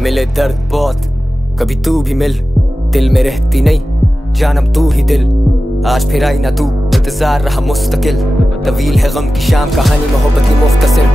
मिले दर्द बहुत, कभी तू भी मिल। दिल में रहती नहीं, जानम तू ही दिल। आज फिर आई ना तू, इंतज़ार रहा मुस्तकिल। तवील है गम की शाम कहानी, मोहब्बत की मुख्तसर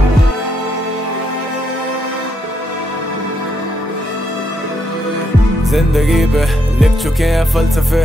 ज़िंदगी पे लिख चुके हैं फलसफे।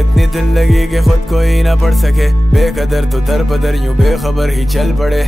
इतनी दिल लगी कि खुद को ही ना पढ़ सके। बेकदर तो दर बदर यूँ बेखबर ही चल पड़े।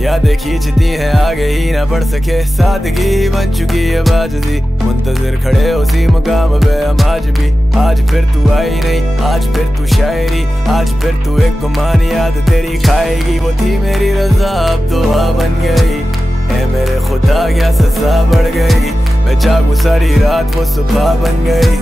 यादें खींचती हैं, आगे ही ना बढ़ सके। सादगी बन चुकी है बाजी मुंतजर खड़े उसी मुकाम पे हम आज भी। आज फिर तू आई नहीं, आज फिर तू शायरी। आज फिर तू एक गुमान याद तेरी खाएगी। वो थी मेरी रजा, अब तो बन गई। है मेरे खुदा, क्या सजा बढ़ गई? मैं जागू सारी रात, वो सुबह बन गई।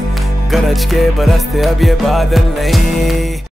गरज के बरसते, अब ये बादल नहीं।